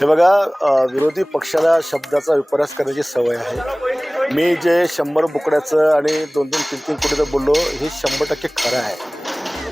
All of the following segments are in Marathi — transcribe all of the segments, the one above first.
हे बघा विरोधी पक्षाला शब्दाचा विपर्यास करण्याची सवय आहे. मी जे शंभर बुकड्याचं आणि दोन दोन तीन तीन कोटीचं बोललो हे शंभर टक्के खरं आहे.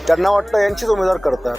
त्यांना वाटतं यांचीच उमेदवार करतात.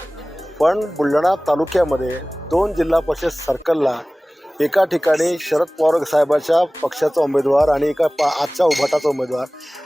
पण बुलढाणा तालुक्यामध्ये दोन जिल्हा परिषद सर्कलला एका ठिकाणी शरद पवार साहेबाच्या पक्षाचा उमेदवार आणि एका पा आजच्या उभाटाचा उमेदवार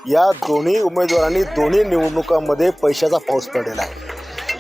या दोन्ही उमेदवारांनी दोन्ही निवडणुकांमध्ये पैशाचा पाऊस पडलेला आहे.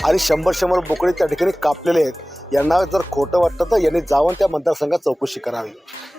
आणि शंभर शंभर बोकडे त्या ठिकाणी कापलेले आहेत. यांना जर खोटं वाटतं तर यांनी जाऊन त्या मतदारसंघात चौकशी करावी.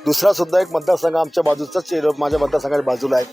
दुसरा सुद्धा एक मतदारसंघ आमच्या बाजूचाच माझ्या मतदारसंघाच्या बाजूला आहे.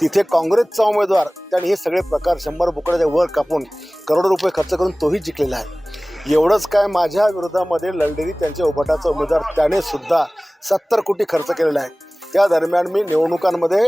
तिथे काँग्रेसचा उमेदवार त्याने हे सगळे प्रकार शंभर बोकड्याच्या वर कापून करोडो रुपये खर्च करून तोही जिंकलेला आहे. एवढंच काय माझ्या विरोधामध्ये लढलेली त्यांच्या उभाटाचा उमेदवार त्याने सुद्धा सत्तर कोटी खर्च केलेला आहे. त्या दरम्यान मी निवडणुकांमध्ये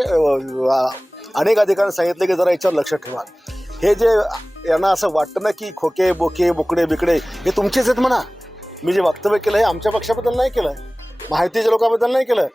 अनेक अधिकाऱ्यांनी सांगितले की जरा याच्यावर लक्ष ठेवा. हे जे यांना असं वाटतं ना की खोके बोके बोकडे बिकडे हे तुमचेच आहेत म्हणा. मी जे वक्तव्य केलं हे आमच्या पक्षाबद्दल नाही केलं. माहितीच्या लोकांबद्दल नाही केलं.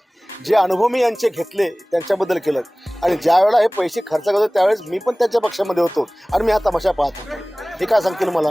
जे अनुभव मी यांचे घेतले त्यांच्याबद्दल केलं. आणि ज्या वेळेला हे पैसे खर्च करतो त्यावेळेस मी पण त्यांच्या पक्षामध्ये होतो. आणि मी हा तमाशा पाहत. होतो हे काय सांगतील मला?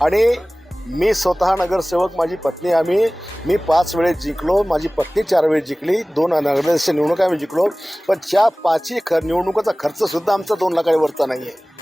आणि मी स्वतः नगरसेवक माझी पत्नी आम्ही मी पाच वेळेस जिंकलो. माझी पत्नी चार वेळेस जिंकली. दोन नगरसेवक निवडणुका आम्ही जिंकलो. पण ज्या पाचही ख निवडणुकाचा खर्चसुद्धा आमचा दोन लाखावरचा नाही आहे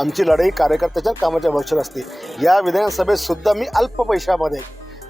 आमची लढाई कार्यकर्त्याच्या कामाच्या भरपूर असते. या विधानसभेत सुद्धा मी अल्प पैशामध्ये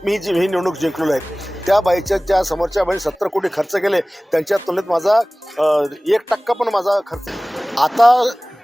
मी जी ही निवडणूक जिंकलेलो आहे. त्या बाईच्या ज्या समोरच्या बाई सत्तर कोटी खर्च केले त्यांच्या तुलनेत माझा एक टक्का पण माझा खर्च आता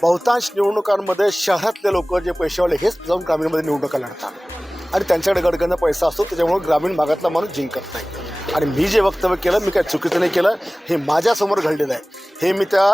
बहुतांश निवडणुकांमध्ये शहरातले लोक जे पैसेवाले हेच जाऊन ग्रामीणमध्ये निवडणुका लढतात. आणि त्यांच्याकडे गडगंज पैसा असतो त्याच्यामुळे ग्रामीण भागातला माणूस जिंकत नाही. आणि मी जे वक्तव्य केलं मी काय चुकीचं नाही केलं हे माझ्यासमोर घडलेलं आहे. हे मी त्या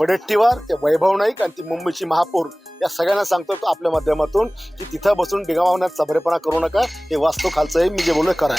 वडेट्टीवार त्या वैभव नाईक आणि ती मुंबईची महापौर या सगळ्यांना सांगतो तो आपल्या माध्यमातून की तिथं बसून डिगावण्यात चबरेपणा करू नका. हे वास्तव खालचं आहे. मी जे बोललो करा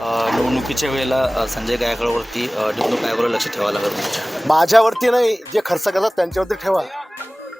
निवडणुकीच्या वेळेला संजय गायकवाडवरती निवडणूक आयोगाला लक्ष ठेवावं लागेल तुमच्या. माझ्यावरती नाही जे खर्च करतात त्यांच्यावरती ठेवा.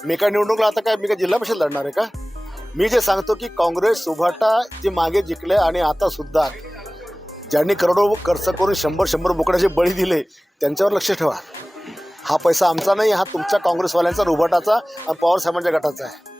मी काय निवडणुकला आता काय मी काय जिल्हा परिषद लढणार आहे का? मी जे सांगतो की काँग्रेस उभाटा जे मागे जिंकले आणि आता सुद्धा ज्यांनी करोडो खर्च करून शंभर शंभर बोकड्याचे बळी दिले त्यांच्यावर लक्ष ठेवा. हा पैसा आमचा नाही हा तुमच्या काँग्रेसवाल्यांचा रुबाटाचा आणि पवारसाहेबांच्या गटाचा आहे.